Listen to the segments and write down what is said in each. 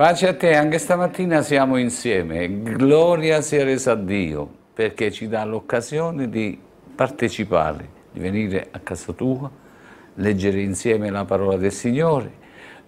Pace a te, anche stamattina siamo insieme. Gloria sia resa a Dio perché ci dà l'occasione di partecipare, di venire a casa tua, leggere insieme la parola del Signore,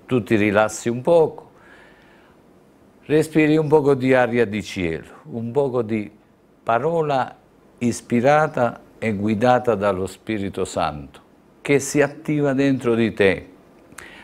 tu ti rilassi un poco, respiri un poco di aria di cielo, un poco di parola ispirata e guidata dallo Spirito Santo che si attiva dentro di te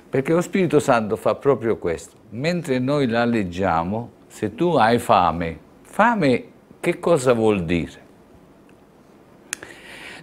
perché lo Spirito Santo fa proprio questo. Mentre noi la leggiamo, se tu hai fame, fame che cosa vuol dire?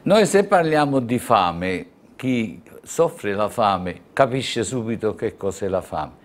Noi se parliamo di fame, chi soffre la fame capisce subito che cos'è la fame.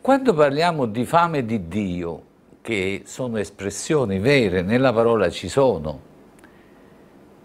Quando parliamo di fame di Dio, che sono espressioni vere, nella parola ci sono,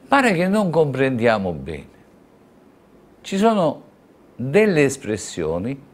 pare che non comprendiamo bene. Ci sono delle espressioni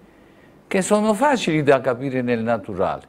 che sono facili da capire nel naturale.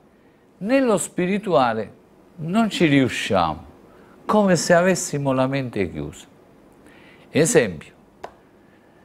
Nello spirituale non ci riusciamo, come se avessimo la mente chiusa. Esempio,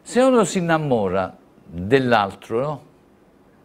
se uno si innamora dell'altro, no?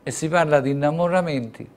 E si parla di innamoramenti,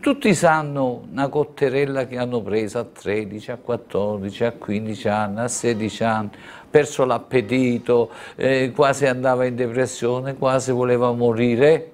tutti sanno una cotterella che hanno preso a 13, a 14, a 15 anni, a 16 anni, perso l'appetito, eh, quasi andava in depressione, quasi voleva morire.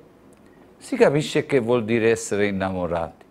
Si capisce che vuol dire essere innamorati.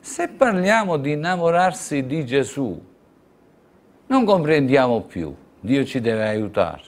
Se parliamo di innamorarsi di Gesù, non comprendiamo più, Dio ci deve aiutare,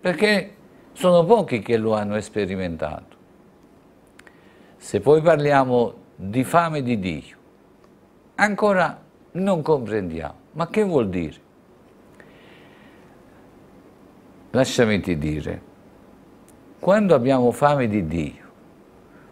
perché sono pochi che lo hanno sperimentato. Se poi parliamo di fame di Dio. Ancora non comprendiamo. Ma che vuol dire? Lasciami dire, quando abbiamo fame di Dio,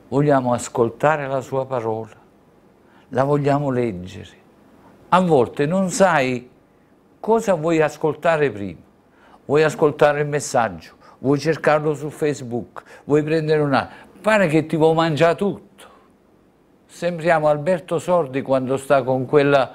vogliamo ascoltare la sua parola, la vogliamo leggere. A volte non sai cosa vuoi ascoltare prima. Vuoi ascoltare il messaggio, vuoi cercarlo su Facebook, vuoi prendere una... Pare che ti vuoi mangiare tutto sembriamo Alberto Sordi quando sta con, quella,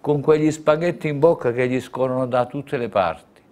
con quegli spaghetti in bocca che gli scorrono da tutte le parti.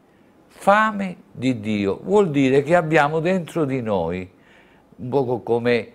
Fame di Dio. Vuol dire che abbiamo dentro di noi, un poco come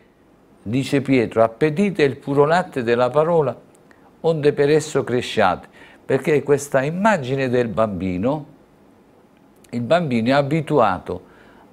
dice Pietro, appetite il puro latte della parola, onde per esso cresciate, perché questa immagine del bambino, il bambino è abituato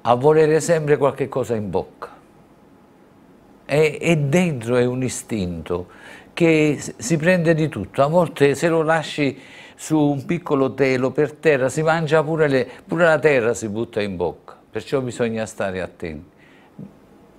a volere sempre qualche cosa in bocca è, è dentro, è un istinto che si prende di tutto, a volte se lo lasci su un piccolo telo per terra si mangia pure, le, pure la terra si butta in bocca, perciò bisogna stare attenti.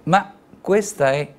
Ma questa è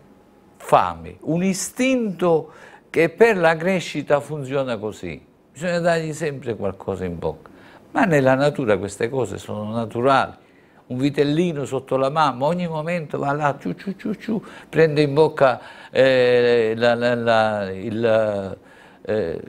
fame, un istinto che per la crescita funziona così, bisogna dargli sempre qualcosa in bocca, ma nella natura queste cose sono naturali, un vitellino sotto la mamma, ogni momento va là, ciu, ciu, ciu, ciu, prende in bocca eh, la, la, la, il, eh,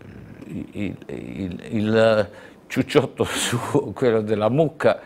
il, il, il, ciucciotto su quello della mucca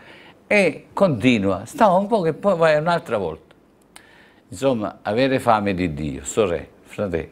e continua, sta un po' che poi vai un'altra volta. Insomma, avere fame di Dio, sorelle, fratelli,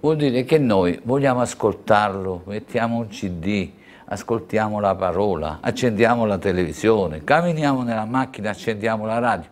vuol dire che noi vogliamo ascoltarlo, mettiamo un cd, ascoltiamo la parola, accendiamo la televisione, camminiamo nella macchina, accendiamo la radio,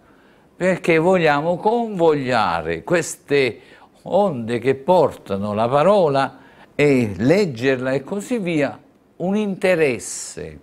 perché vogliamo convogliare queste onde che portano la parola e leggerla e così via, un interesse.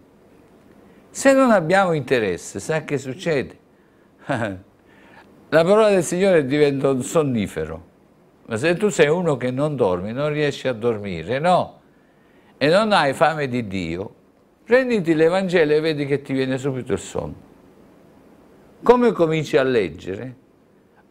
Se non abbiamo interesse, sa che succede? la parola del Signore diventa un sonnifero. Ma se tu sei uno che non dormi, non riesci a dormire, no? E non hai fame di Dio, prenditi l'Evangelo e vedi che ti viene subito il sonno. Come cominci a leggere?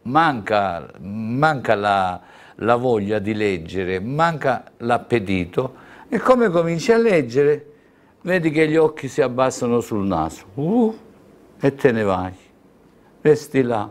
Manca, manca la, la voglia di leggere, manca l'appetito e come cominci a leggere vedi che gli occhi si abbassano sul naso uh, e te ne vai, resti là.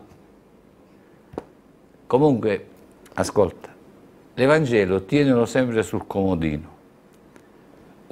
Comunque, ascolta, l'Evangelo tienilo sempre sul comodino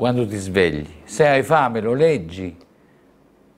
quando ti svegli. Se hai fame lo leggi,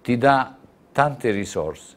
ti dà tante risorse.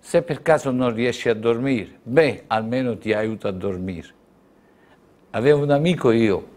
Se per caso non riesci a dormire, beh, almeno ti aiuta a dormire. Avevo un amico io,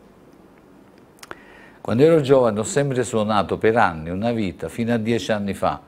quando ero giovane ho sempre suonato per anni, una vita, fino a dieci anni fa,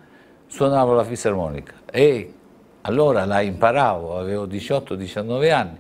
suonavo la fisarmonica e allora la imparavo, avevo 18-19 anni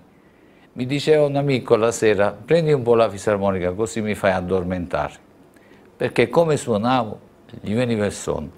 Mi diceva un amico la sera, prendi un po' la fisarmonica così mi fai addormentare. Perché come suonavo, gli veniva il sonno.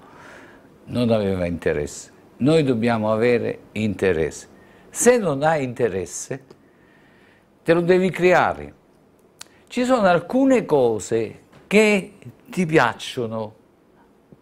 Non aveva interesse. Noi dobbiamo avere interesse. Se non hai interesse, te lo devi creare. Ci sono alcune cose che ti piacciono,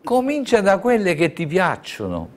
comincia da quelle che ti piacciono,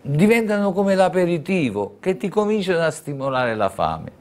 diventano come l'aperitivo, che ti cominciano a stimolare la fame.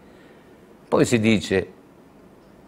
Poi si dice,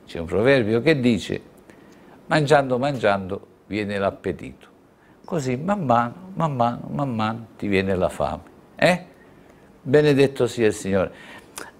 c'è un proverbio che dice, mangiando, mangiando viene l'appetito. Così man mano, man mano, man mano ti viene la fame. Eh? Benedetto sia il Signore.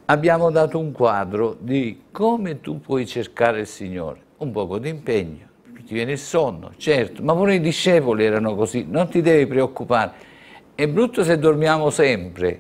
Abbiamo dato un quadro di come tu puoi cercare il Signore, un poco di impegno, ti viene il sonno, certo, ma pure i discepoli erano così, non ti devi preoccupare. È brutto se dormiamo sempre,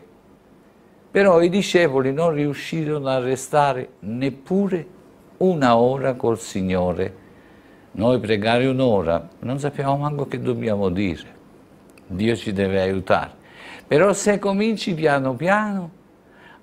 però i discepoli non riuscirono a restare neppure una ora col Signore. Noi pregare un'ora, non sappiamo manco che dobbiamo dire. Dio ci deve aiutare. Però se cominci piano piano,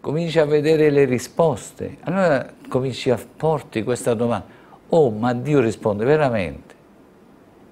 cominci a vedere le risposte, allora cominci a porti questa domanda oh ma Dio risponde veramente.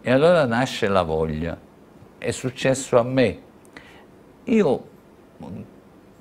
E allora nasce la voglia. È successo a me. Io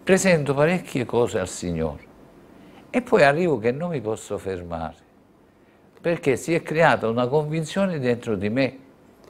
presento parecchie cose al Signore e poi arrivo che non mi posso fermare perché si è creata una convinzione dentro di me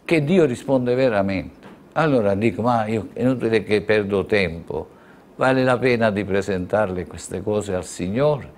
che Dio risponde veramente. Allora dico, ma io è inutile che perdo tempo, vale la pena di presentarle queste cose al Signore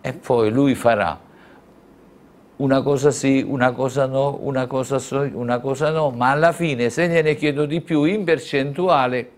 e poi Lui farà una cosa sì, una cosa no, una cosa sì, una cosa no, ma alla fine se gliene chiedo di più in percentuale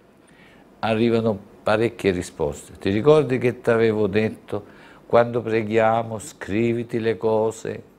arrivano parecchie risposte. Ti ricordi che ti avevo detto quando preghiamo scriviti le cose,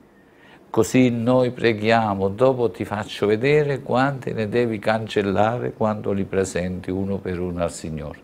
così noi preghiamo, dopo ti faccio vedere quante ne devi cancellare quando li presenti uno per uno al Signore.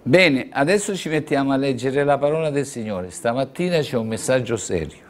Bene, adesso ci mettiamo a leggere la parola del Signore. Stamattina c'è un messaggio serio,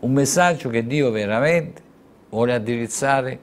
un messaggio che Dio veramente vuole addirizzare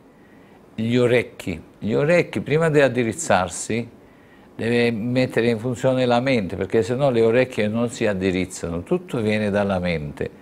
gli orecchi. Gli orecchi, prima di addirizzarsi, deve mettere in funzione la mente, perché se no le orecchie non si addirizzano, tutto viene dalla mente.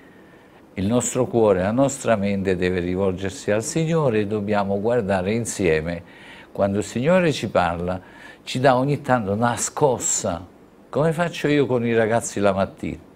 Il nostro cuore, la nostra mente deve rivolgersi al Signore e dobbiamo guardare insieme. Quando il Signore ci parla, ci dà ogni tanto una scossa, come faccio io con i ragazzi la mattina.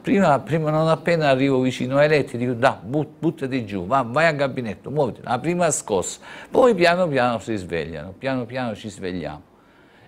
Prima, prima, non appena arrivo vicino ai letti dico da, but, buttati giù, va, vai al gabinetto, muoviti, la prima scossa. Poi piano piano si svegliano, piano piano ci svegliamo.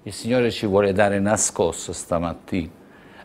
Il Signore ci vuole dare una scossa stamattina,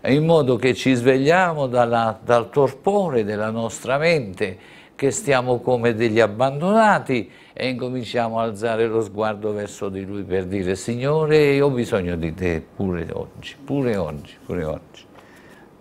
in modo che ci svegliamo dalla, dal torpore della nostra mente, che stiamo come degli abbandonati e incominciamo a alzare lo sguardo verso di Lui per dire Signore, io ho bisogno di te pure oggi, pure oggi, pure oggi.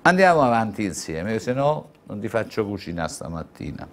Andiamo avanti insieme, se no non ti faccio cucinare stamattina.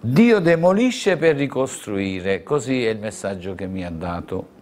Dio demolisce per ricostruire, così è il messaggio che mi ha dato.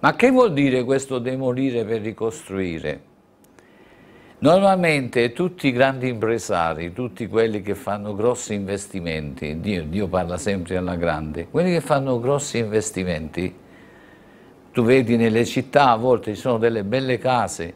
Ma che vuol dire questo demolire per ricostruire? Normalmente tutti i grandi impresari, tutti quelli che fanno grossi investimenti, Dio, Dio, parla sempre alla grande, quelli che fanno grossi investimenti, tu vedi nelle città a volte ci sono delle belle case,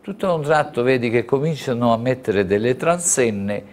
tutto a un tratto vedi che cominciano a mettere delle transenne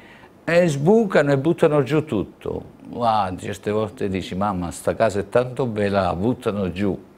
e sbucano e buttano giù tutto. Wow, certe volte dici, mamma, sta casa è tanto bella, la buttano giù.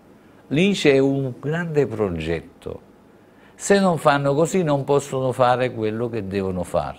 Lì c'è un grande progetto se non fanno così non possono fare quello che devono fare.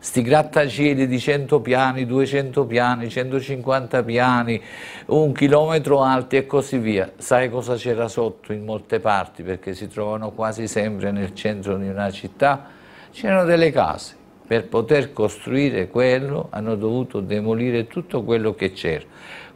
Sti grattacieli di 100 piani, 200 piani, 150 piani, un chilometro alti e così via. Sai cosa c'era sotto in molte parti? Perché si trovano quasi sempre nel centro di una città. C'erano delle case. Per poter costruire quello hanno dovuto demolire tutto quello che c'era.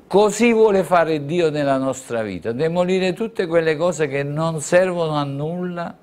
Così vuole fare Dio nella nostra vita, demolire tutte quelle cose che non servono a nulla,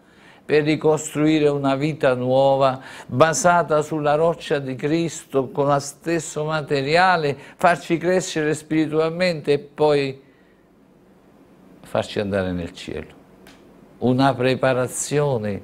per ricostruire una vita nuova basata sulla roccia di Cristo con lo stesso materiale, farci crescere spiritualmente e poi farci andare nel cielo. Una preparazione,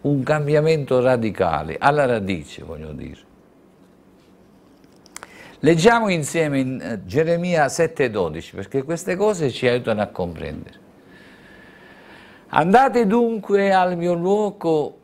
un cambiamento radicale, alla radice voglio dire. Leggiamo insieme in eh, Geremia 7,12 perché queste cose ci aiutano a comprendere. Andate dunque al mio luogo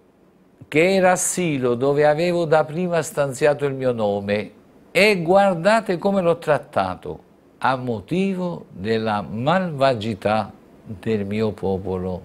che era Silo, dove avevo da prima stanziato il mio nome, e guardate come l'ho trattato, a motivo della malvagità del mio popolo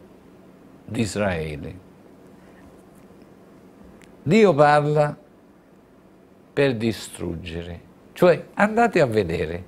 di Israele. Dio parla per distruggere, cioè andate a vedere.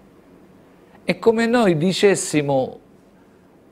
È come noi dicessimo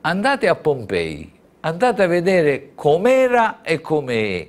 andate a Pompei, andate a vedere com'era e com'è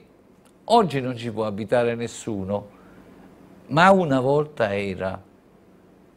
Oggi non ci può abitare nessuno, ma una volta era.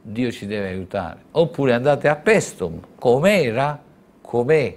Dio ci deve aiutare. Oppure andate a Pestum, com'era, com'è.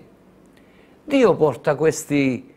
Dio porta questi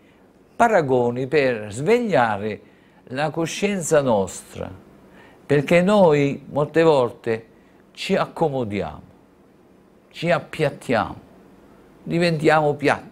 paragoni per svegliare la coscienza nostra, perché noi molte volte ci accomodiamo, ci appiattiamo, diventiamo piatti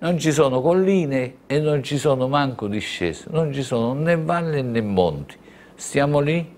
non ci sono colline e non ci sono manco discese, non ci sono né valli né monti. Stiamo lì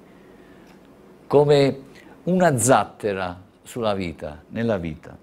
come una zattera sulla vita, nella vita.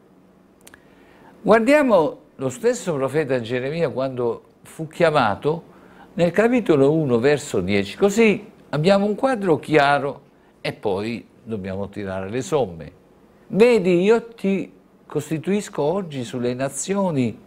Guardiamo lo stesso profeta Geremia quando fu chiamato nel capitolo 1, verso 10. Così abbiamo un quadro chiaro e poi dobbiamo tirare le somme. Vedi, io ti costituisco oggi sulle nazioni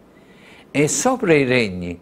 e sopra i regni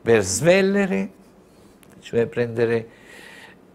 per svellere, cioè prendere,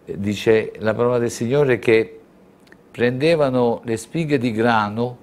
dice la parola del Signore che prendevano le spighe di grano,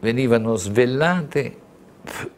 venivano svellate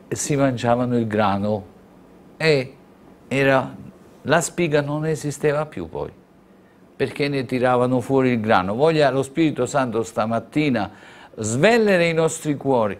e si mangiavano il grano e era, la spiga non esisteva più poi perché ne tiravano fuori il grano. Voglia lo Spirito Santo stamattina svellere i nostri cuori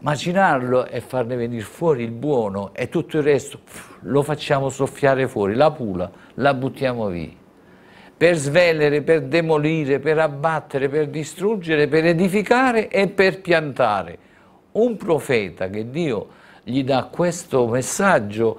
macinarlo e farne venire fuori il buono e tutto il resto lo facciamo soffiare fuori, la pula la buttiamo via. Per svellere, per demolire, per abbattere, per distruggere, per edificare e per piantare. Un profeta che Dio gli dà questo messaggio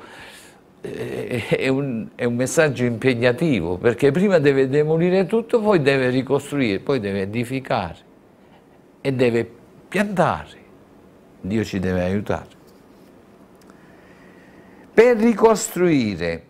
è un, è un messaggio impegnativo perché prima deve demolire tutto, poi deve ricostruire, poi deve edificare e deve piantare Dio ci deve aiutare. Per ricostruire,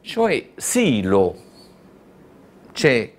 cioè Silo, c'è,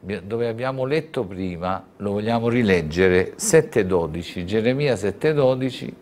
dove abbiamo letto prima, lo vogliamo rileggere, 7.12, Geremia 7.12,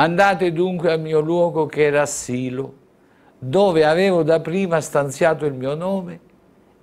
Andate dunque al mio luogo che era Silo, dove avevo da prima stanziato il mio nome,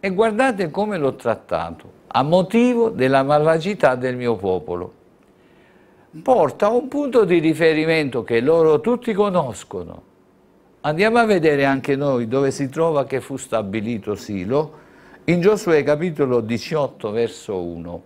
e guardate come l'ho trattato a motivo della malvagità del mio popolo. Porta un punto di riferimento che loro tutti conoscono. Andiamo a vedere anche noi dove si trova che fu stabilito Silo, in Giosuè capitolo 18 verso 1.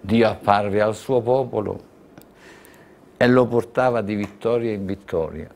Dio apparve al suo popolo e lo portava di vittoria in vittoria.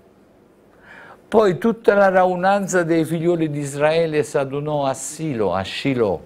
Poi tutta la raunanza dei figlioli di Israele s'adunò a Silo, a Shiloh,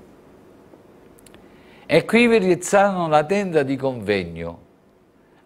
e qui vi riezzarono la tenda di convegno.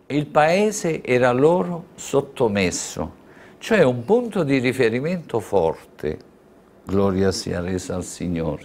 Il paese era loro sottomesso, cioè un punto di riferimento forte, gloria sia resa al Signore,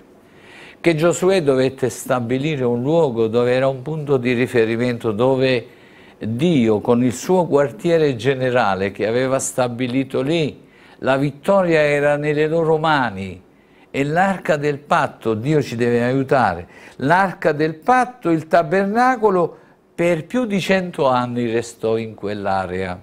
che Giosuè dovette stabilire un luogo dove era un punto di riferimento, dove Dio con il suo quartiere generale che aveva stabilito lì, la vittoria era nelle loro mani, e l'arca del patto, Dio ci deve aiutare, l'arca del patto, il tabernacolo, per più di cento anni restò in quell'area.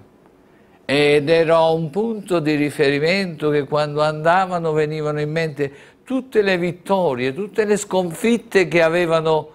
Ed era un punto di riferimento che quando andavano venivano in mente tutte le vittorie, tutte le sconfitte che avevano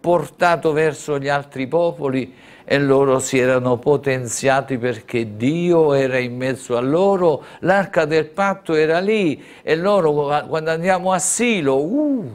portato verso gli altri popoli e loro si erano potenziati perché Dio era in mezzo a loro, l'arca del patto era lì e loro quando andiamo a Silo, uh,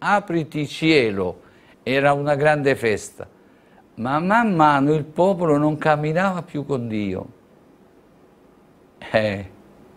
apriti cielo, era una grande festa. Ma man mano il popolo non camminava più con Dio. Eh,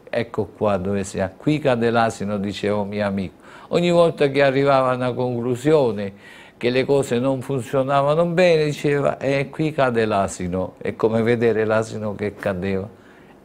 ecco qua dove sia, qui cade l'asino, diceva mio amico. Ogni volta che arrivava a una conclusione, che le cose non funzionavano bene, diceva, e qui cade l'asino, è come vedere l'asino che cadeva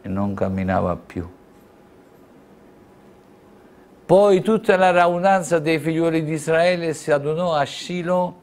e non camminava più. Poi tutta la raunanza dei figlioli di Israele si adunò a Shiloh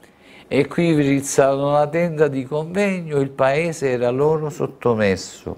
e qui rizzarono la tenda di convegno, il paese era loro sottomesso.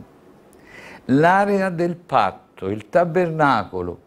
L'area del patto, il tabernacolo,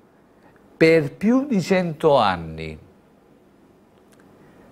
per più di cento anni.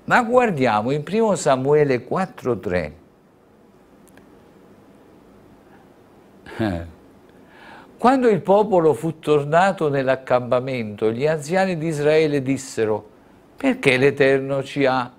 Ma guardiamo in 1 Samuele 4.3. Quando il popolo fu tornato nell'accampamento, gli anziani di Israele dissero, perché l'Eterno ci ha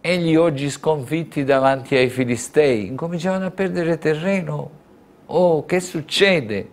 egli oggi sconfitti davanti ai Filistei? Incominciavano a perdere terreno. Oh, che succede?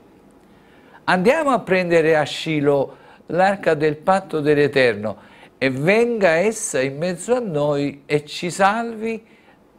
Andiamo a prendere a Shilo l'arca del patto dell'Eterno e venga essa in mezzo a noi e ci salvi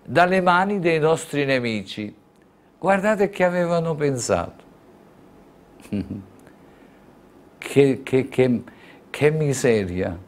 dalle mani dei nostri nemici. Guardate che avevano pensato. che, che, che, che miseria.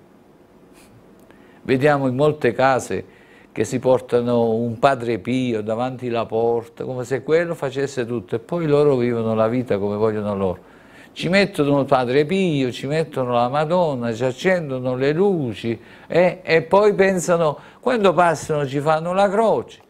Vediamo in molte case che si portano un padre pio davanti alla porta, come se quello facesse tutto, e poi loro vivono la vita come vogliono loro. Ci mettono il Padre Pio, ci mettono la Madonna, ci accendono le luci eh, e poi pensano, quando passano ci fanno la croce,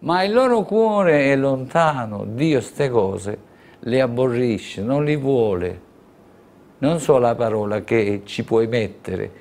ma il loro cuore è lontano, Dio queste cose le aborrisce, non li vuole, non so la parola che ci puoi mettere,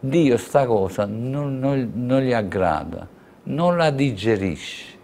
Dio sta cosa non, non, non gli aggrada, non la digerisce.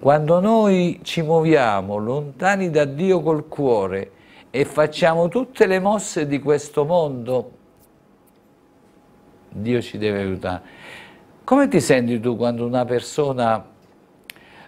Quando noi ci muoviamo lontani da Dio col cuore e facciamo tutte le mosse di questo mondo, Dio ci deve aiutare. Come ti senti tu quando una persona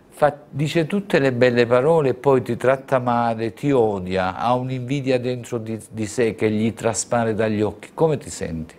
fa, dice tutte le belle parole e poi ti tratta male, ti odia, ha un'invidia dentro di, di sé che gli traspare dagli occhi? Come ti senti?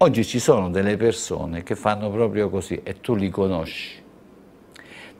Oggi ci sono delle persone che fanno proprio così e tu li conosci.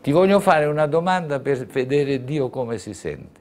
Ti voglio fare una domanda per vedere Dio come si sente.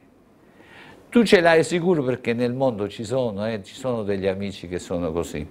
Tu ce l'hai sicuro perché nel mondo ci sono, eh, ci sono degli amici che sono così,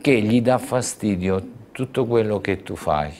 che gli dà fastidio tutto quello che tu fai.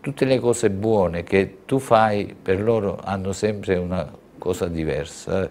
Tutte le cose buone che tu fai per loro hanno sempre una cosa diversa.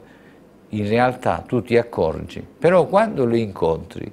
In realtà tu ti accorgi, però quando li incontri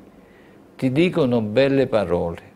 ti dicono belle parole.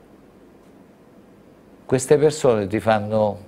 Queste persone ti fanno,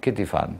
che ti fanno?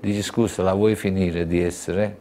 Dici scusa, la vuoi finire di essere?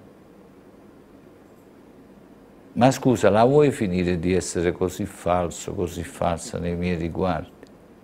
Ma scusa, la vuoi finire di essere così falso, così falsa nei miei riguardi?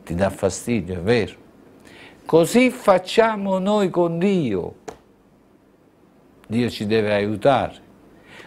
Ti dà fastidio, è vero? Così facciamo noi con Dio. Dio ci deve aiutare.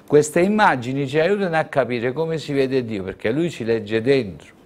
Queste immagini ci aiutano a capire come si vede Dio, perché Lui ci legge dentro,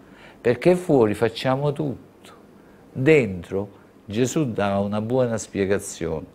perché fuori facciamo tutto. Dentro Gesù dà una buona spiegazione.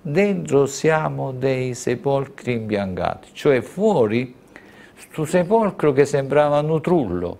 Dentro siamo dei sepolcri imbiancati, cioè fuori, questo sepolcro che sembrava nutrullo,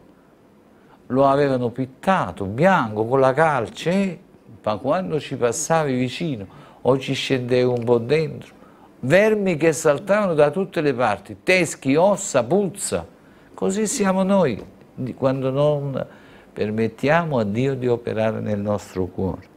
lo avevano pittato, bianco, con la calce, ma quando ci passavi vicino o ci scendevi un po' dentro, vermi che saltavano da tutte le parti, teschi, ossa, puzza. Così siamo noi quando non permettiamo a Dio di operare nel nostro cuore.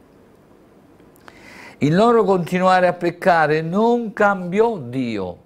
Il loro continuare a peccare non cambiò Dio,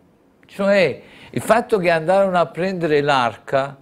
cioè il fatto che andarono a prendere l'arca,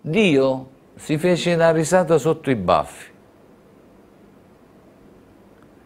Dio si fece una risata sotto i baffi.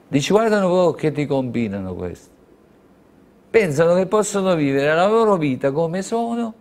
Dici guardano po' che ti combinano questo pensano che possono vivere la loro vita come sono,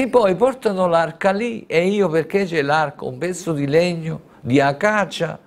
che poi portano l'arca lì e io perché c'è l'arca, un pezzo di legno, di acacia,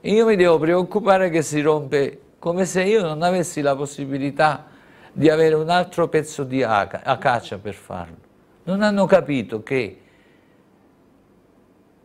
io mi devo preoccupare che si rompe come se io non avessi la possibilità di avere un altro pezzo di acacia per farlo. Non hanno capito che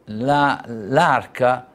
l'arca la,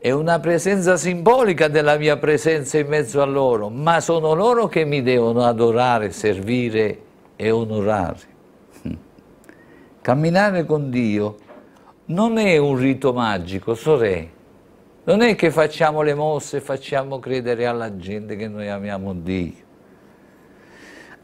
è una presenza simbolica della mia presenza in mezzo a loro, ma sono loro che mi devono adorare, servire e onorare. Camminare con Dio non è un rito magico, sorè. Non è che facciamo le mosse e facciamo credere alla gente che noi amiamo Dio.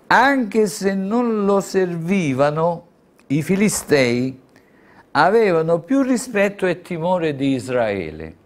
Anche se non lo servivano, i Filistei avevano più rispetto e timore di Israele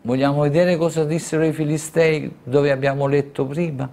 Vogliamo vedere cosa dissero i Filistei dove abbiamo letto prima?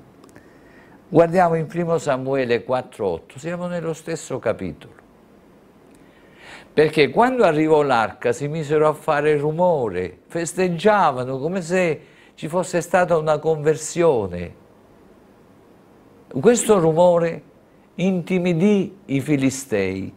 Guardiamo in 1 Samuele 4,8, siamo nello stesso capitolo. Perché quando arrivò l'arca si misero a fare rumore, festeggiavano come se ci fosse stata una conversione. Questo rumore intimidì i filistei,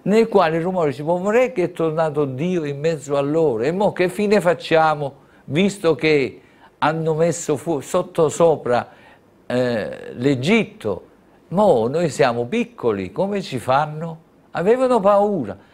nel quale il rumore ci può vorrei che è tornato Dio in mezzo a loro. E mo che fine facciamo, visto che hanno messo sotto sopra eh, l'Egitto, mo noi siamo piccoli, come ci fanno? Avevano paura,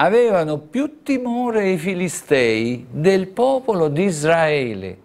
avevano più timore i filistei del popolo di Israele.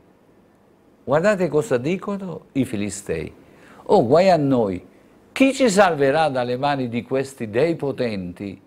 Guardate cosa dicono i filistei. Oh, guai a noi, chi ci salverà dalle mani di questi dei potenti?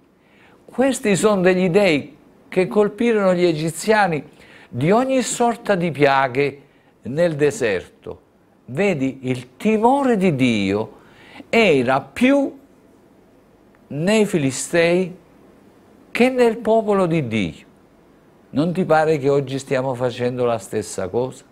Questi sono degli dei che colpirono gli egiziani di ogni sorta di piaghe nel deserto vedi, il timore di Dio era più nei Filistei che nel popolo di Dio. Non ti pare che oggi stiamo facendo la stessa cosa?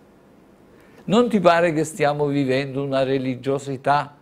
Non ti pare che stiamo vivendo una religiosità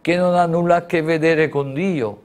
che non ha nulla a che vedere con Dio?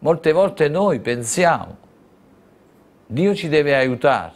Molte volte noi pensiamo, Dio ci deve aiutare,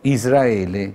Israele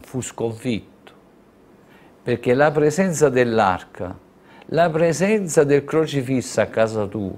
fu sconfitto perché la presenza dell'arca, la presenza del crocifisso a casa tua,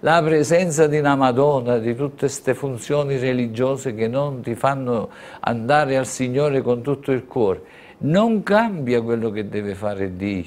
la presenza di una Madonna, di tutte queste funzioni religiose che non ti fanno andare al Signore con tutto il cuore, non cambia quello che deve fare Dio,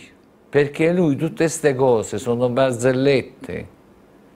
perché Lui tutte queste cose sono barzellette,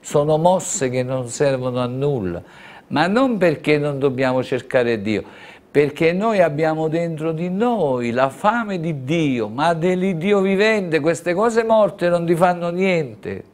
sono mosse che non servono a nulla, ma non perché non dobbiamo cercare Dio, perché noi abbiamo dentro di noi la fame di Dio, ma dell'Iddio vivente, queste cose morte non ti fanno niente.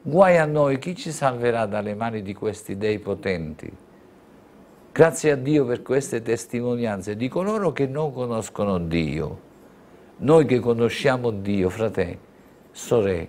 Guai a noi, chi ci salverà dalle mani di questi dei potenti? Grazie a Dio per queste testimonianze di coloro che non conoscono Dio. Noi che conosciamo Dio, fratelli, sorelle,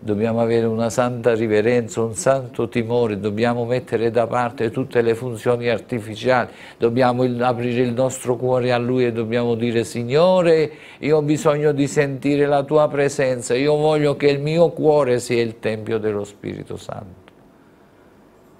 dobbiamo avere una santa riverenza, un santo timore, dobbiamo mettere da parte tutte le funzioni artificiali, dobbiamo aprire il nostro cuore a Lui e dobbiamo dire Signore, io ho bisogno di sentire la Tua presenza, io voglio che il mio cuore sia il Tempio dello Spirito Santo.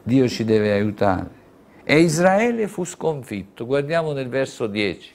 Dio ci deve aiutare. E Israele fu sconfitto, guardiamo nel verso 10.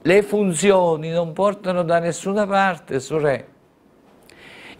Le funzioni non portano da nessuna parte, sorelle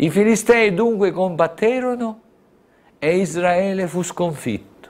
i Filistei dunque combatterono e Israele fu sconfitto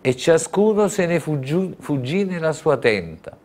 e ciascuno se ne fuggì, fuggì nella sua tenda.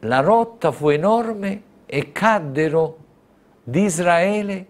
La rotta fu enorme e caddero di Israele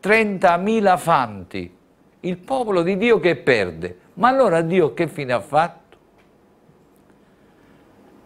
30.000 fanti. Il popolo di Dio che perde. Ma allora Dio che fine ha fatto?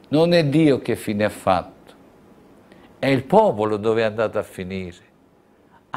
Non è Dio che fine ha fatto, è il popolo dove è andato a finire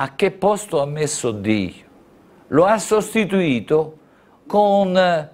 a che posto ha messo Dio? Lo ha sostituito con eh,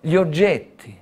gli oggetti,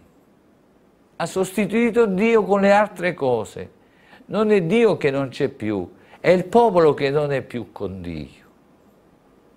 ha sostituito Dio con le altre cose. Non è Dio che non c'è più, è il popolo che non è più con Dio.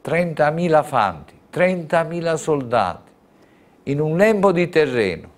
30.000 fanti, 30.000 soldati, in un lembo di terreno,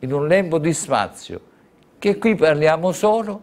in un lembo di spazio, che qui parliamo solo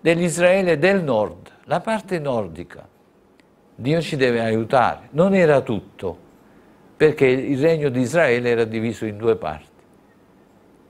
dell'Israele del nord, la parte nordica. Dio ci deve aiutare, non era tutto, perché il regno di Israele era diviso in due parti.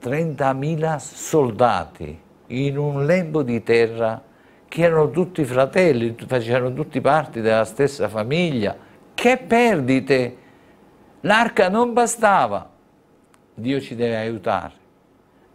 30.000 soldati in un lembo di terra che erano tutti fratelli, facevano tutti parte della stessa famiglia. Che perdite! L'arca non bastava. Dio ci deve aiutare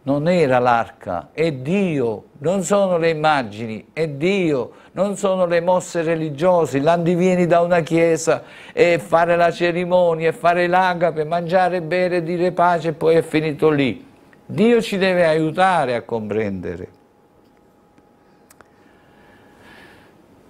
non era l'arca, è Dio, non sono le immagini, è Dio, non sono le mosse religiose, l'andivieni da una chiesa e fare la cerimonia, e fare l'agape, mangiare, bere, dire pace e poi è finito lì. Dio ci deve aiutare a comprendere.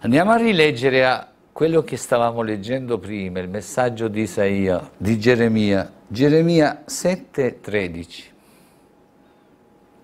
Andiamo a rileggere a quello che stavamo leggendo prima, il messaggio di Isaia, di Geremia, Geremia 7,13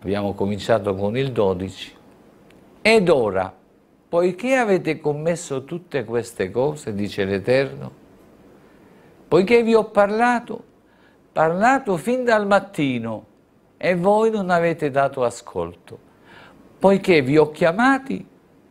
abbiamo cominciato con il 12, ed ora, poiché avete commesso tutte queste cose, dice l'Eterno, poiché vi ho parlato, parlato fin dal mattino e voi non avete dato ascolto, poiché vi ho chiamati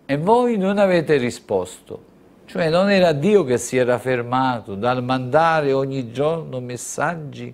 e voi non avete risposto. Cioè non era Dio che si era fermato dal mandare ogni giorno messaggi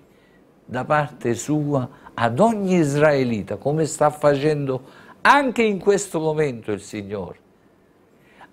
da parte sua ad ogni israelita, come sta facendo anche in questo momento il Signore.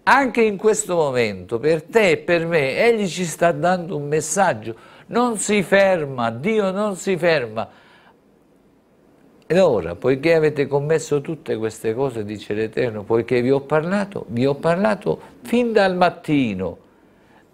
Anche in questo momento, per te e per me, Egli ci sta dando un messaggio. Non si ferma, Dio non si ferma. Ed ora, poiché avete commesso tutte queste cose, dice l'Eterno, poiché vi ho parlato, vi ho parlato fin dal mattino,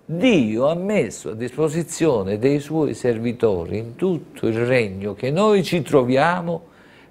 Dio ha messo a disposizione dei suoi servitori in tutto il regno che noi ci troviamo,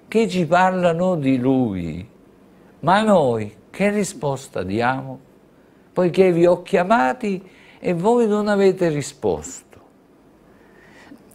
che ci parlano di Lui. Ma noi che risposta diamo? Poiché vi ho chiamati e voi non avete risposto.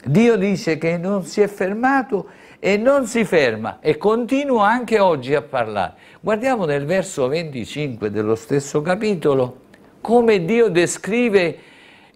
Dio dice che non si è fermato e non si ferma e continua anche oggi a parlare. Guardiamo nel verso 25 dello stesso capitolo come Dio descrive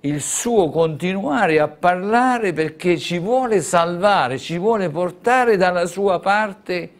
il suo continuare a parlare perché ci vuole salvare, ci vuole portare dalla sua parte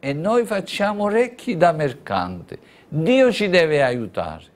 e noi facciamo orecchi da mercante. Dio ci deve aiutare.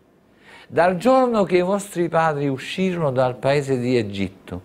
Dal giorno che i vostri padri uscirono dal paese di Egitto,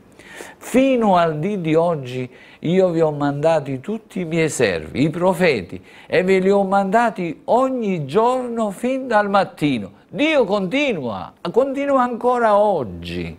fino al dì di oggi io vi ho mandati tutti i miei servi, i profeti, e ve li ho mandati ogni giorno fin dal mattino. Dio continua, continua ancora oggi.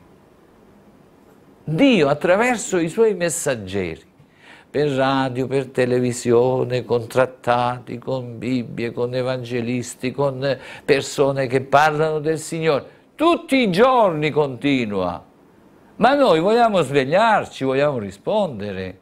Dio attraverso i suoi messaggeri, per radio, per televisione, con trattati, con Bibbie, con evangelisti, con persone che parlano del Signore, tutti i giorni continua. Ma noi vogliamo svegliarci, vogliamo rispondere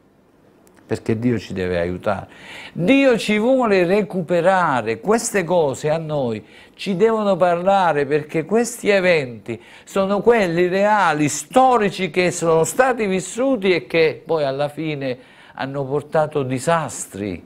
perché Dio ci deve aiutare. Dio ci vuole recuperare, queste cose a noi ci devono parlare perché questi eventi sono quelli reali, storici che sono stati vissuti e che poi alla fine hanno portato disastri.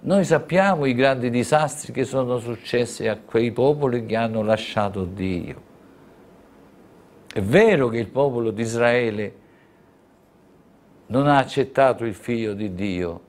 Noi sappiamo i grandi disastri che sono successi a quei popoli che hanno lasciato Dio. È vero che il popolo di Israele non ha accettato il figlio di Dio,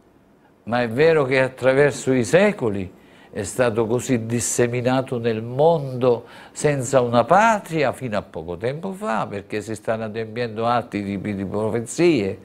ma è vero che attraverso i secoli è stato così disseminato nel mondo senza una patria fino a poco tempo fa, perché si stanno adempiendo altri tipi di profezie,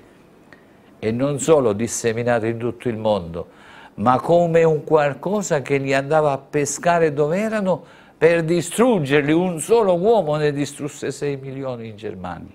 e non solo disseminato in tutto il mondo, ma come un qualcosa che li andava a pescare dove erano per distruggerli. Un solo uomo ne distrusse 6 milioni in Germania.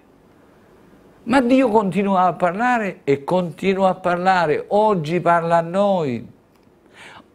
Ma Dio continua a parlare e continua a parlare, oggi parla a noi.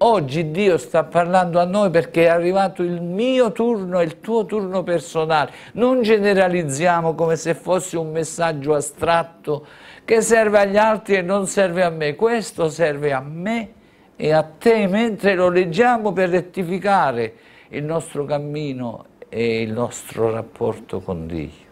Oggi Dio sta parlando a noi perché è arrivato il mio turno e il tuo turno personale. Non generalizziamo come se fosse un messaggio astratto che serve agli altri e non serve a me. Questo serve a me e a te mentre lo leggiamo per rettificare il nostro cammino e il nostro rapporto con Dio.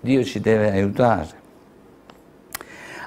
Dio ci deve aiutare.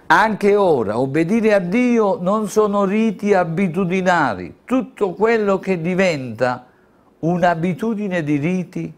Anche ora, obbedire a Dio non sono riti abitudinari, tutto quello che diventa un'abitudine di riti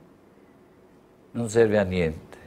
non serve a niente.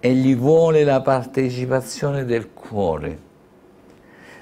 Egli vuole la partecipazione del cuore.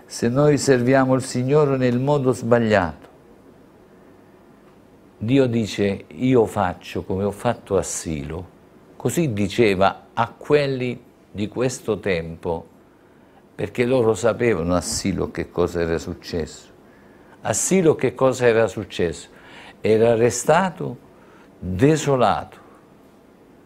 Se noi serviamo il Signore nel modo sbagliato, Dio dice io faccio come ho fatto a Silo, Così diceva a quelli di questo tempo, perché loro sapevano a Silo che cosa era successo. A Silo che cosa era successo? Era restato desolato,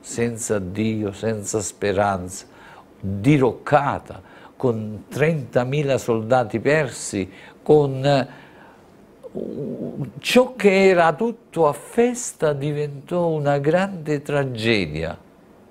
senza Dio, senza speranza, diroccata, con 30.000 soldati persi, con ciò che era tutto a festa diventò una grande tragedia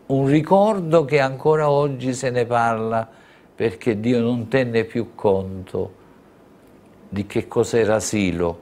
un ricordo che ancora oggi se ne parla perché Dio non tenne più conto di che cos'era Silo,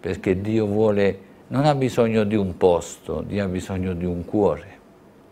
perché Dio vuole, non ha bisogno di un posto, Dio ha bisogno di un cuore.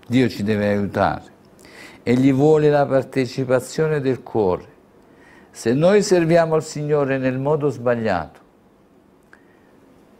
Dio ci deve aiutare. Egli vuole la partecipazione del cuore. Se noi serviamo il Signore nel modo sbagliato,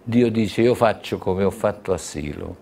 Dio dice io faccio come ho fatto a Silo,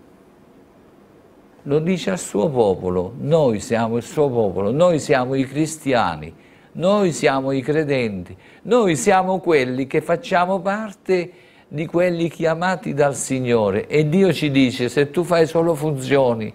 lo dice al suo popolo, noi siamo il suo popolo, noi siamo i cristiani, noi siamo i credenti, noi siamo quelli che facciamo parte di quelli chiamati dal Signore. E Dio ci dice se tu fai solo funzioni,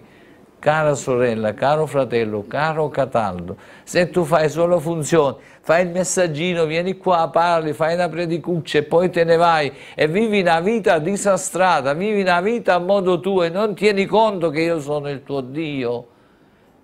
cara sorella, caro fratello, caro Cataldo, se tu fai solo funzioni, fai il messaggino, vieni qua, parli, fai una predicuccia e poi te ne vai e vivi una vita disastrata, vivi una vita a modo tuo e non tieni conto che io sono il tuo Dio,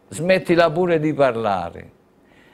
smettila pure di parlare.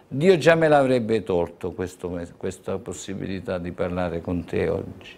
Dio già me l'avrebbe tolto questo, questa possibilità di parlare con te oggi.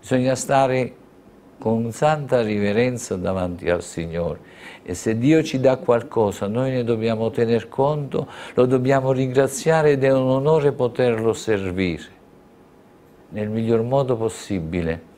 Bisogna stare con santa riverenza davanti al Signore. E se Dio ci dà qualcosa noi ne dobbiamo tener conto, lo dobbiamo ringraziare ed è un onore poterlo servire nel miglior modo possibile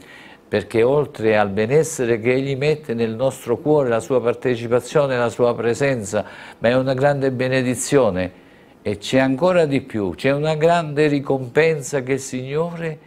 perché oltre al benessere che Egli mette nel nostro cuore, la sua partecipazione, la sua presenza, ma è una grande benedizione. E c'è ancora di più, c'è una grande ricompensa che il Signore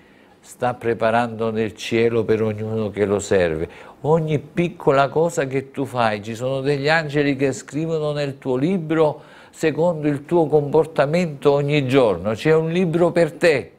sta preparando nel cielo per ognuno che lo serve. Ogni piccola cosa che tu fai, ci sono degli angeli che scrivono nel tuo libro secondo il tuo comportamento ogni giorno, c'è un libro per te.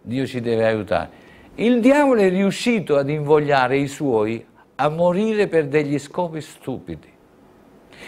Dio ci deve aiutare. Il diavolo è riuscito ad invogliare i suoi a morire per degli scopi stupidi.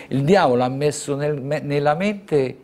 Il diavolo ha messo nel, nella mente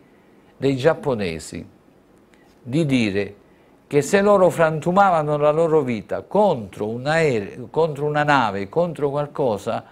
dei giapponesi di dire che se loro frantumavano la loro vita contro, un aereo, contro una nave, contro qualcosa,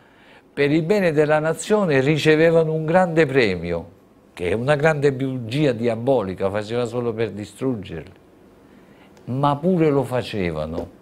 per il bene della nazione ricevevano un grande premio, che è una grande bugia diabolica, faceva solo per distruggerli, ma pure lo facevano.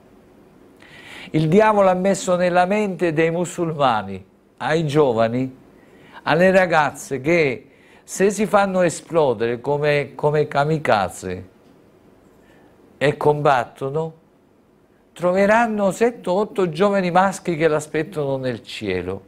Il diavolo ha messo nella mente dei musulmani, ai giovani, alle ragazze che se si fanno esplodere come, come kamikaze, e combattono, troveranno 7-8 giovani maschi che l'aspettano nel cielo.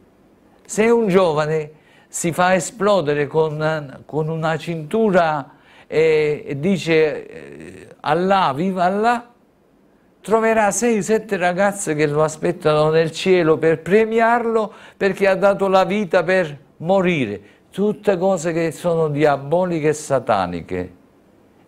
Se un giovane si fa esplodere con, con una cintura e, e dice eh, Allah, viva Allah, troverà 6-7 ragazze che lo aspettano nel cielo per premiarlo perché ha dato la vita per morire. Tutte cose che sono diaboliche e sataniche.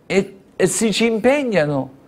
E e si ci impegnano.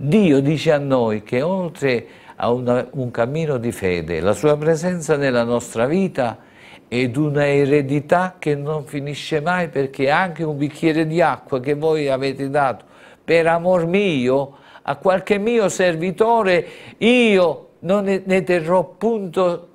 Dio dice a noi che oltre a una, un cammino di fede, la sua presenza nella nostra vita ed una eredità che non finisce mai perché anche un bicchiere di acqua che voi avete dato per amor mio a qualche mio servitore io non ne, ne terrò punto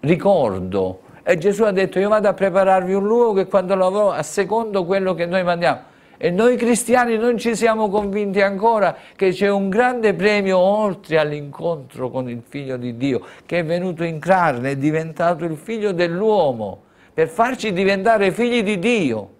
ricordo. E Gesù ha detto io vado a prepararvi un luogo e quando lo avrò a secondo quello che noi mandiamo e noi cristiani non ci siamo convinti ancora che c'è un grande premio oltre all'incontro con il Figlio di Dio, che è venuto in carne, è diventato il Figlio dell'uomo, per farci diventare figli di Dio.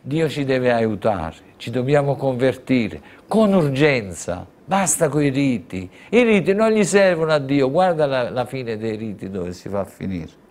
Dio ci deve aiutare, ci dobbiamo convertire con urgenza, basta con i riti. I riti non gli servono a Dio, guarda la, la fine dei riti dove si va a finire.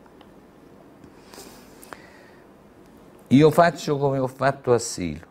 Io faccio come ho fatto a Silo.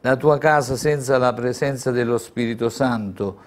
La tua casa senza la presenza dello Spirito Santo,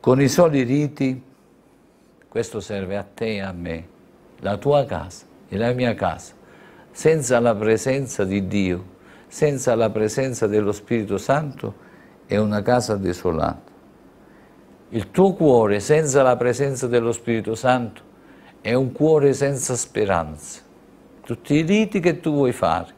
con i soli riti, questo serve a te e a me, la tua casa e la mia casa, senza la presenza di Dio, senza la presenza dello Spirito Santo, è una casa desolata. Il tuo cuore senza la presenza dello Spirito Santo è un cuore senza speranza tutti i riti che tu vuoi fare,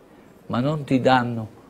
ma non ti danno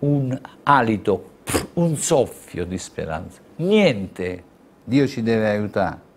un alito, un soffio di speranza. Niente, Dio ci deve aiutare.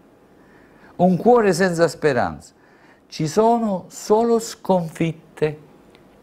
Un cuore senza speranza. Ci sono solo sconfitte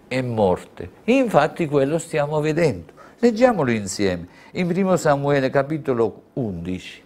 e morte. Infatti quello stiamo vedendo. Leggiamolo insieme. In 1 Samuele capitolo 11.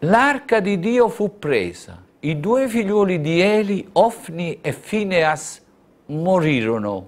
L'arca di Dio fu presa i due figlioli di Eli, Ofni e Fineas, morirono.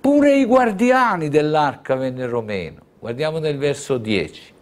Pure i guardiani dell'arca vennero meno. Guardiamo nel verso 10.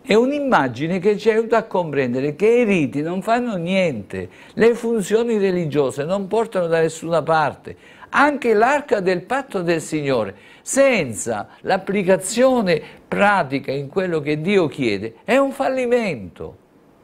È un'immagine che ci aiuta a comprendere che i riti non fanno niente, le funzioni religiose non portano da nessuna parte. Anche l'arca del patto del Signore, senza l'applicazione pratica in quello che Dio chiede, è un fallimento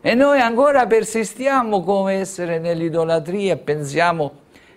E noi ancora persistiamo come essere nell'idolatria e pensiamo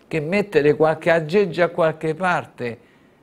che mettere qualche aggeggio a qualche parte,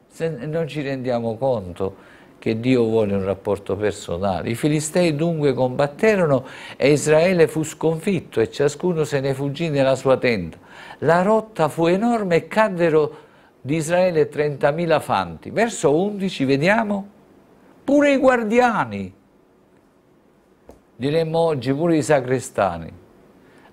se non ci rendiamo conto che Dio vuole un rapporto personale. I Filistei dunque combatterono e Israele fu sconfitto e ciascuno se ne fuggì nella sua tenda. La rotta fu enorme e caddero di Israele 30.000 fanti. Verso 11 vediamo pure i guardiani, diremmo oggi pure i sacrestani.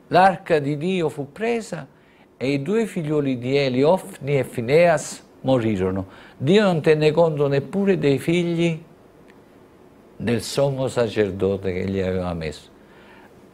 L'arca di Dio fu presa e i due figlioli di Eli, Ofni e Fineas, morirono. Dio non tenne conto neppure dei figli del sommo sacerdote che gli aveva messo,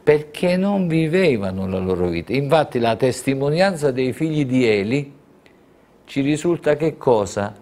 perché non vivevano la loro vita. Infatti la testimonianza dei figli di Eli ci risulta che cosa?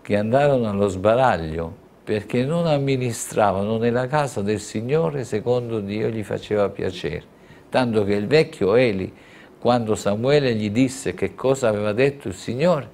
Che andarono allo sbaraglio perché non amministravano nella casa del Signore secondo Dio gli faceva piacere. Tanto che il vecchio Eli quando Samuele gli disse che cosa aveva detto il Signore,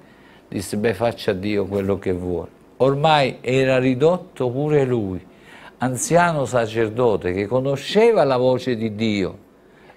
disse, beh faccia Dio quello che vuole. Ormai era ridotto pure lui, anziano sacerdote che conosceva la voce di Dio,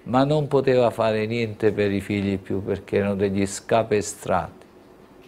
ma non poteva fare niente per i figli più perché erano degli scapestrati.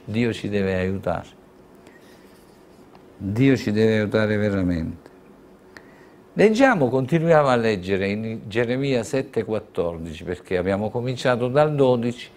Dio ci deve aiutare. Dio ci deve aiutare veramente. Leggiamo, continuiamo a leggere in Geremia 7,14 perché abbiamo cominciato dal 12,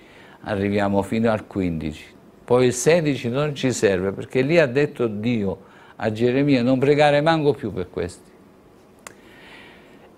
arriviamo fino al 15. Poi il 16 non ci serve perché lì ha detto Dio a Geremia non pregare manco più per questi.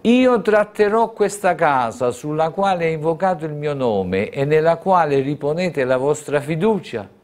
Io tratterò questa casa sulla quale è invocato il mio nome e nella quale riponete la vostra fiducia.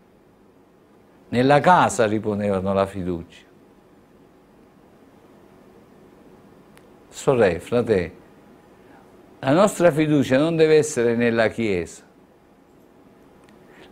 Nella casa riponevano la fiducia. sorelle, fratelli, la nostra fiducia non deve essere nella Chiesa,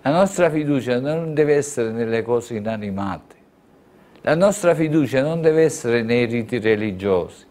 la nostra fiducia non deve essere nelle cose inanimate, la nostra fiducia non deve essere nei riti religiosi,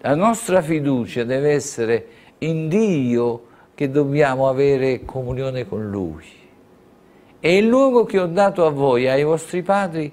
la nostra fiducia deve essere in Dio che dobbiamo avere comunione con Lui. E il luogo che ho dato a voi, ai vostri padri,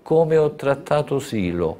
come ho trattato Silo,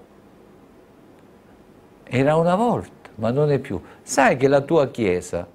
era una volta, ma non è più. Sai che la tua Chiesa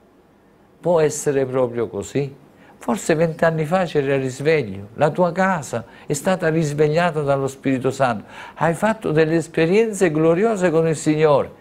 può essere proprio così? Forse vent'anni fa c'era il risveglio, la tua casa è stata risvegliata dallo Spirito Santo, hai fatto delle esperienze gloriose con il Signore,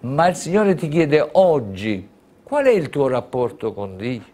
ma il Signore ti chiede oggi qual è il tuo rapporto con Dio?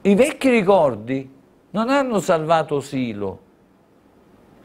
I vecchi ricordi non hanno salvato Silo,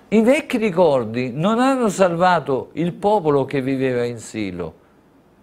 i vecchi ricordi non hanno salvato il popolo che viveva in Silo.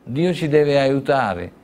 Dio ci deve aiutare.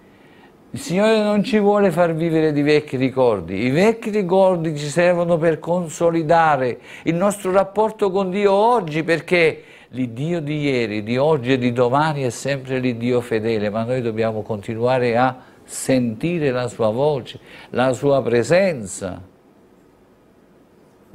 Il Signore non ci vuole far vivere di vecchi ricordi. I vecchi ricordi ci servono per consolidare il nostro rapporto con Dio oggi perché l'Iddio di ieri, di oggi e di domani è sempre l'Iddio fedele, ma noi dobbiamo continuare a sentire la sua voce, la sua presenza.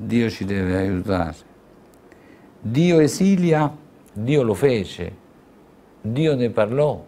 Dio ci deve aiutare. Dio esilia, Dio lo fece, Dio ne parlò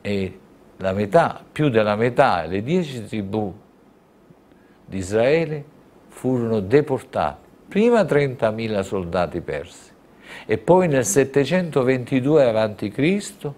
e la metà, più della metà, le dieci tribù di Israele furono deportate. Prima 30.000 soldati persi e poi nel 722 a.C.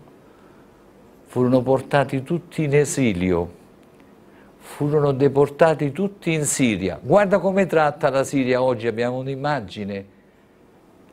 furono portati tutti in esilio, furono deportati tutti in Siria. Guarda come tratta la Siria oggi, abbiamo un'immagine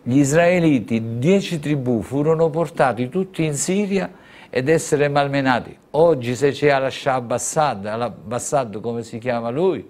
gli israeliti, dieci tribù, furono portati tutti in Siria ed essere malmenati. Oggi se c'è al-Shah Bassad, al-Bassad come si chiama lui,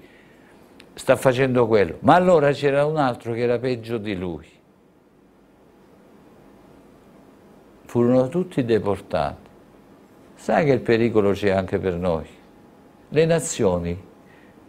sta facendo quello. Ma allora c'era un altro che era peggio di lui. Furono tutti deportati. Sai che il pericolo c'è anche per noi? Le nazioni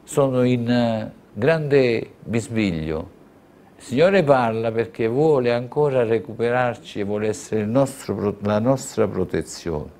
sono in eh, grande bisbiglio, il Signore parla perché vuole ancora recuperarci e vuole essere nostro, la nostra protezione.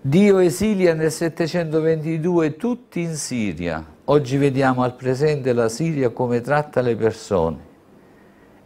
Dio esilia nel 722 tutti in Siria. Oggi vediamo al presente la Siria come tratta le persone.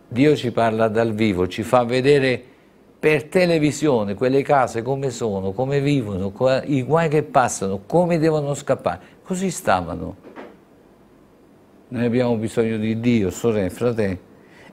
Dio ci parla dal vivo, ci fa vedere per televisione quelle case come sono, come vivono, i guai che passano, come devono scappare. Così stavano noi abbiamo bisogno di Dio, sorelle e fratelli.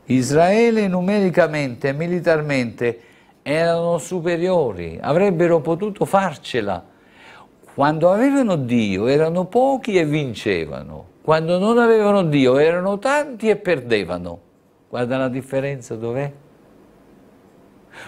Israele numericamente e militarmente erano superiori, avrebbero potuto farcela. Quando avevano Dio erano pochi e vincevano, quando non avevano Dio erano tanti e perdevano. Guarda la differenza dov'è?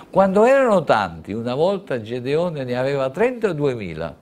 Quando erano tanti, una volta Gedeone ne aveva 32.000.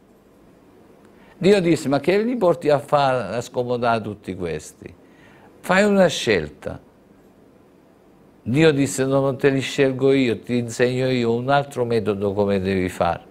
Dio disse, ma che li porti a fare a scomodare tutti questi? Fai una scelta. Dio disse, no, non te li scelgo io, ti insegno io un altro metodo come devi fare,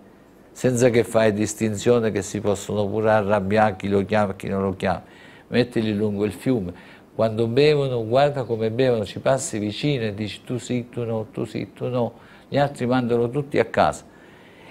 senza che fai distinzione che si possono pure arrabbiare chi lo chiama e chi non lo chiama. Mettili lungo il fiume, quando bevono, guarda come bevono, ci passi vicino e dici tu sì, tu no, tu sì, tu no, gli altri mandano tutti a casa.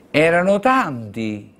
Erano tanti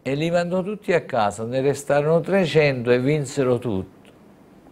e li mandò tutti a casa, ne restarono 300 e vinsero tutto.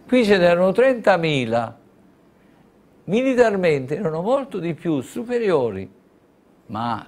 Qui ce n'erano 30.000, militarmente erano molto di più, superiori, ma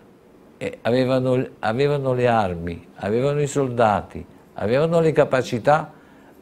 eh, avevano, avevano le armi, avevano i soldati, avevano le capacità,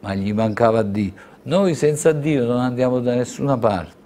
ma gli mancava Dio. Noi senza Dio non andiamo da nessuna parte.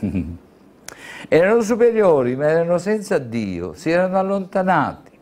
erano superiori, ma erano senza Dio, si erano allontanati.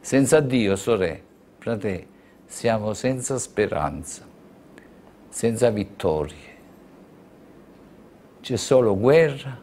Senza Dio, sorelle, fratelli, siamo senza speranza, senza vittorie. C'è solo guerra,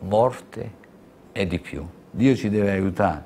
morte e di più. Dio ci deve aiutare.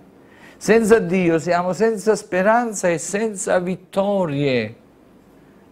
Senza Dio siamo senza speranza e senza vittorie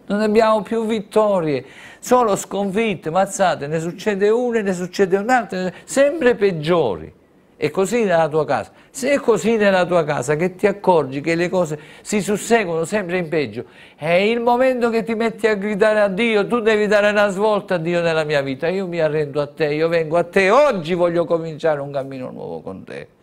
non abbiamo più vittorie, solo sconfitte, mazzate, ne succede una e ne succede un'altra, sempre peggiori. È così nella tua casa. Se è così nella tua casa che ti accorgi che le cose si susseguono sempre in peggio, è il momento che ti metti a gridare a Dio, tu devi dare una svolta a Dio nella mia vita, io mi arrendo a te, io vengo a te, oggi voglio cominciare un cammino nuovo con te.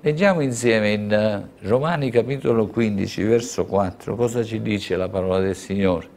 Leggiamo insieme in eh, Romani capitolo 15, verso 4, cosa ci dice la parola del Signore.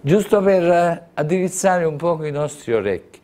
Giusto per eh, addirizzare un poco i nostri orecchi,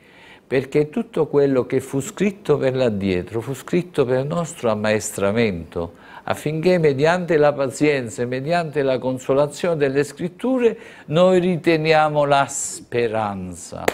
perché tutto quello che fu scritto per l'addietro fu scritto per nostro ammaestramento, affinché mediante la pazienza e mediante la consolazione delle scritture noi riteniamo la speranza.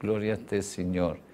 Gloria a te, Signore.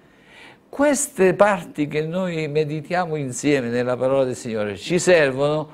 Queste parti che noi meditiamo insieme nella parola del Signore ci servono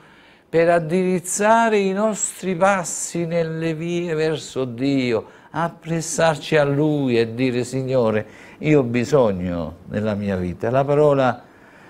per addirizzare i nostri passi nelle vie verso Dio, appressarci a Lui e dire Signore, io ho bisogno nella mia vita. La parola,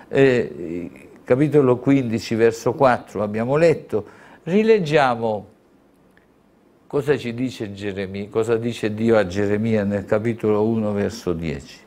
eh, capitolo 15, verso 4, abbiamo letto, rileggiamo cosa ci dice Geremia, cosa dice Dio a Geremia nel capitolo 1, verso 10.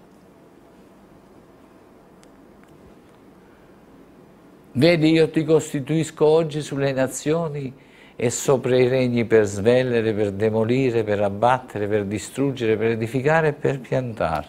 Vedi, io ti costituisco oggi sulle nazioni e sopra i regni per svellere, per demolire, per abbattere, per distruggere, per edificare e per piantare.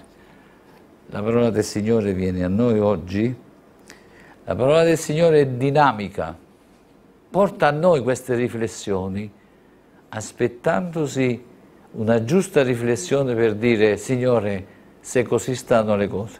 La parola del Signore viene a noi oggi. La parola del Signore è dinamica, porta a noi queste riflessioni, aspettandosi una giusta riflessione per dire, Signore, se così stanno le cose,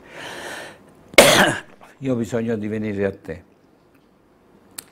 io ho bisogno di venire a te.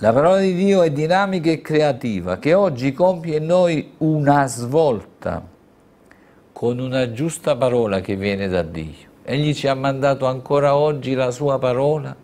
La parola di Dio è dinamica e creativa, che oggi compie in noi una svolta con una giusta parola che viene da Dio. Egli ci ha mandato ancora oggi la sua parola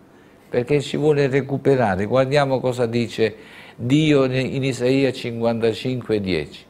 perché ci vuole recuperare. Guardiamo cosa dice Dio in Isaia 55, 10.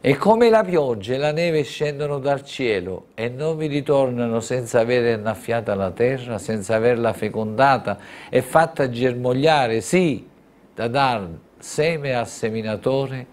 E come la pioggia e la neve scendono dal cielo e non vi ritornano senza aver annaffiata la terra, senza averla fecondata e fatta germogliare, sì, da dar seme al seminatore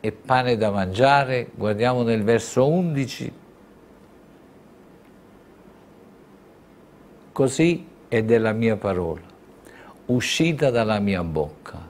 e pane da mangiare, guardiamo nel verso 11, così è della mia parola, uscita dalla mia bocca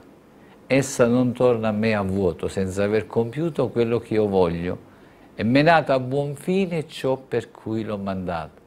essa non torna a me a vuoto senza aver compiuto quello che io voglio e menato a buon fine ciò per cui l'ho mandato.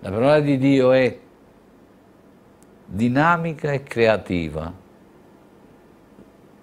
La parola di Dio è dinamica e creativa.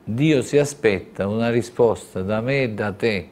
Dio si aspetta una risposta da me e da te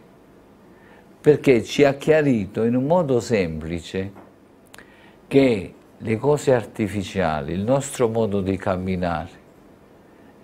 perché ci ha chiarito in un modo semplice che le cose artificiali, il nostro modo di camminare,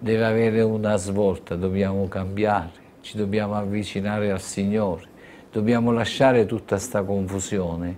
deve avere una svolta, dobbiamo cambiare, ci dobbiamo avvicinare al Signore, Dobbiamo lasciare tutta questa confusione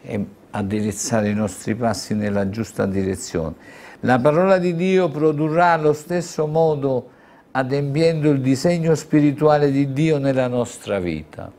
e addirizzare i nostri passi nella giusta direzione. La parola di Dio produrrà allo stesso modo adempiendo il disegno spirituale di Dio nella nostra vita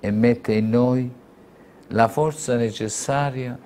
e mette in noi la forza necessaria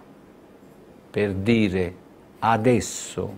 per dire adesso,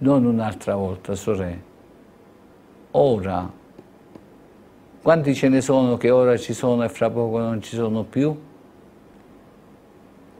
non un'altra volta, sorelle, ora. Quanti ce ne sono che ora ci sono e fra poco non ci sono più?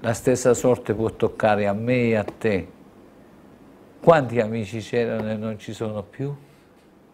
La stessa sorte può toccare a me e a te. Quanti amici c'erano e non ci sono più?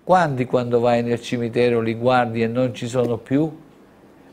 Quanti quando vai nel cimitero li guardi e non ci sono più?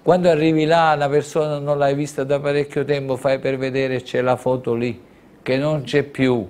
Quando arrivi là, la persona non l'hai vista da parecchio tempo, fai per vedere c'è la foto lì, che non c'è più.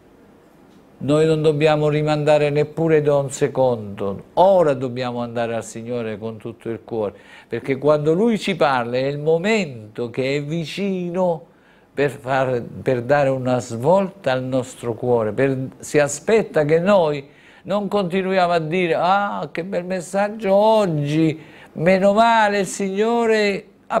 Noi non dobbiamo rimandare neppure da un secondo, ora dobbiamo andare al Signore con tutto il cuore, perché quando Lui ci parla è il momento che è vicino per, far, per dare una svolta al nostro cuore, per, si aspetta che noi non continuiamo a dire ah che bel messaggio oggi, meno male il Signore ha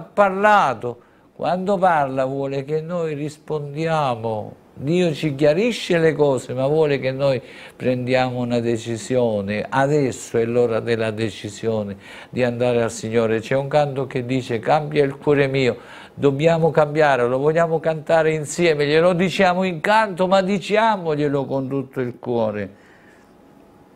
parlato. Quando parla vuole che noi rispondiamo. Dio ci chiarisce le cose, ma vuole che noi prendiamo una decisione. Adesso è l'ora della decisione di andare al Signore. C'è un canto che dice cambia il cuore mio. Dobbiamo cambiare, lo vogliamo cantare insieme. Glielo diciamo in canto, ma diciamoglielo con tutto il cuore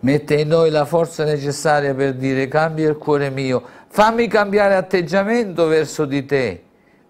mette in noi la forza necessaria per dire cambia il cuore mio, fammi cambiare atteggiamento verso di te,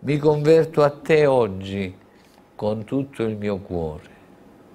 mi converto a te oggi con tutto il mio cuore.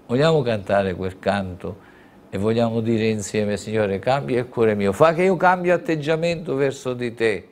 Vogliamo cantare quel canto e vogliamo dire insieme, Signore, cambia il cuore mio, fa che io cambi atteggiamento verso di te.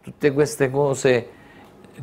Tutte queste cose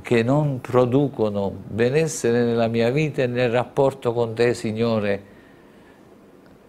che non producono benessere nella mia vita e nel rapporto con te, Signore,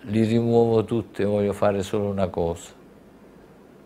li rimuovo tutti e voglio fare solo una cosa,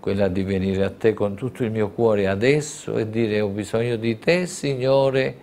quella di venire a te con tutto il mio cuore adesso e dire ho bisogno di te Signore,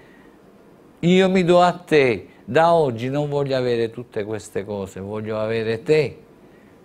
io mi do a te, da oggi non voglio avere tutte queste cose, voglio avere te,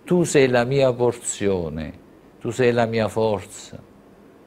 tu sei la mia porzione, tu sei la mia forza,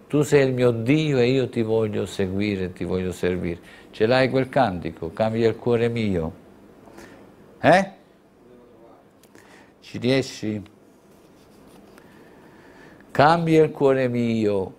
tu sei il mio Dio e io ti voglio seguire, ti voglio servire. Ce l'hai quel cantico? Cambia il cuore mio. Eh? Ci riesci? Cambia il cuore mio.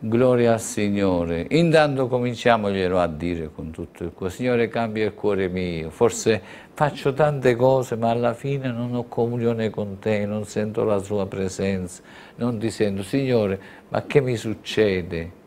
Gloria al Signore. Intanto cominciamoglielo a dire con tutto il cuore. Signore, cambia il cuore mio. Forse faccio tante cose, ma alla fine non ho comunione con te, non sento la sua presenza, non ti sento. Signore, ma che mi succede?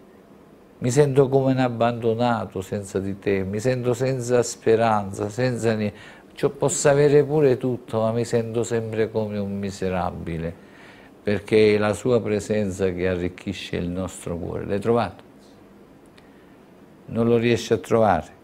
Mi sento come un abbandonato senza di te, mi sento senza speranza, senza niente cioè, posso avere pure tutto, ma mi sento sempre come un miserabile, perché è la sua presenza che arricchisce il nostro cuore. L'hai trovato? Non lo riesci a trovare?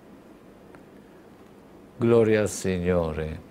Gloria al Signore.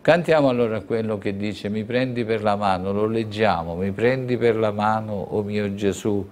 Cantiamo allora quello che dice mi prendi per la mano, lo leggiamo, mi prendi per la mano, o oh mio Gesù.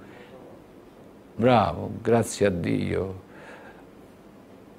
Bravo, grazie a Dio.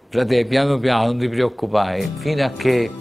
Frate, piano piano, non ti preoccupare, fino a che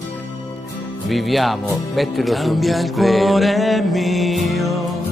viviamo, mettilo sul Cambia il cuore mio,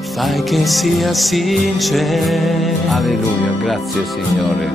fai che sia sincero. Alleluia, grazie Signore.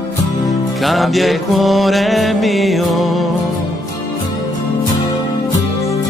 Cambia, Cambia il cuore mio,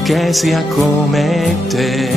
che sia come te.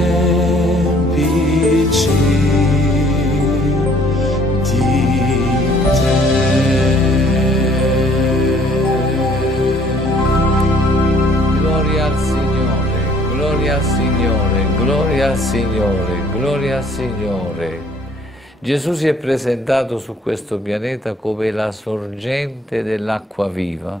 Gesù si è presentato su questo pianeta come la sorgente dell'acqua viva.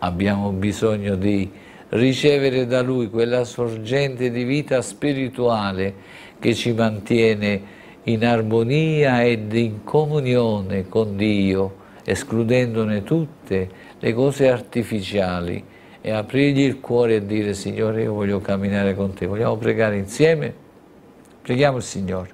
Abbiamo bisogno di ricevere da Lui quella sorgente di vita spirituale che ci mantiene in armonia ed in comunione con Dio, escludendone tutte le cose artificiali e aprirgli il cuore e dire Signore io voglio camminare con te. Vogliamo pregare insieme? Preghiamo il Signore.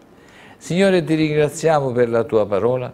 Signore ti ringraziamo per la tua parola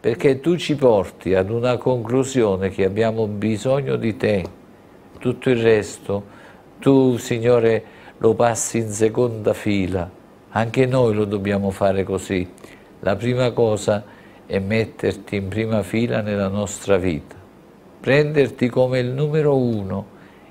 perché tu ci porti ad una conclusione che abbiamo bisogno di te. Tutto il resto tu Signore lo passi in seconda fila. Anche noi lo dobbiamo fare così. La prima cosa è metterti in prima fila nella nostra vita, prenderti come il numero uno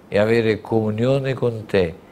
e avere comunione con te.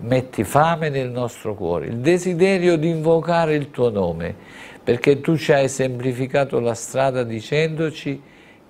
Metti fame nel nostro cuore, il desiderio di invocare il tuo nome, perché tu ci hai semplificato la strada dicendoci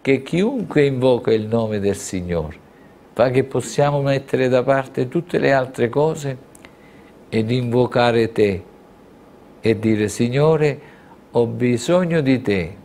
che chiunque invoca il nome del Signore fa che possiamo mettere da parte tutte le altre cose ed invocare te e dire Signore ho bisogno di te,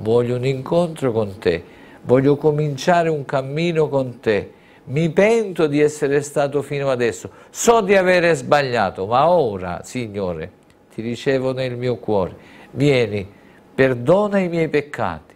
voglio un incontro con te, voglio cominciare un cammino con te, mi pento di essere stato fino adesso, so di avere sbagliato, ma ora, Signore, ti ricevo nel mio cuore, vieni, perdona i miei peccati,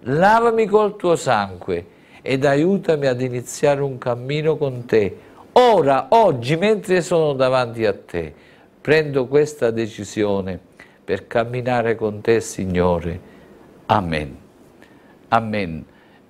lavami col tuo sangue ed aiutami ad iniziare un cammino con te. Ora, oggi, mentre sono davanti a te, prendo questa decisione per camminare con te, Signore. Amen. Amen.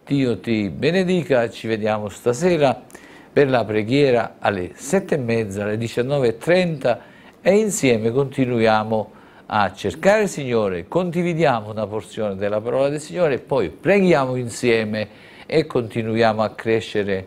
Dio ti benedica, ci vediamo stasera per la preghiera alle sette e mezza, alle 19.30 e insieme continuiamo a cercare il Signore, condividiamo una porzione della parola del Signore e poi preghiamo insieme e continuiamo a crescere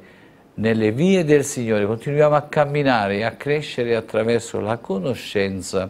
nelle vie del Signore, continuiamo a camminare e a crescere attraverso la conoscenza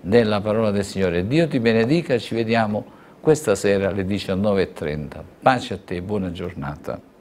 della parola del Signore. Dio ti benedica, ci vediamo questa sera alle 19.30. Pace a te, buona giornata.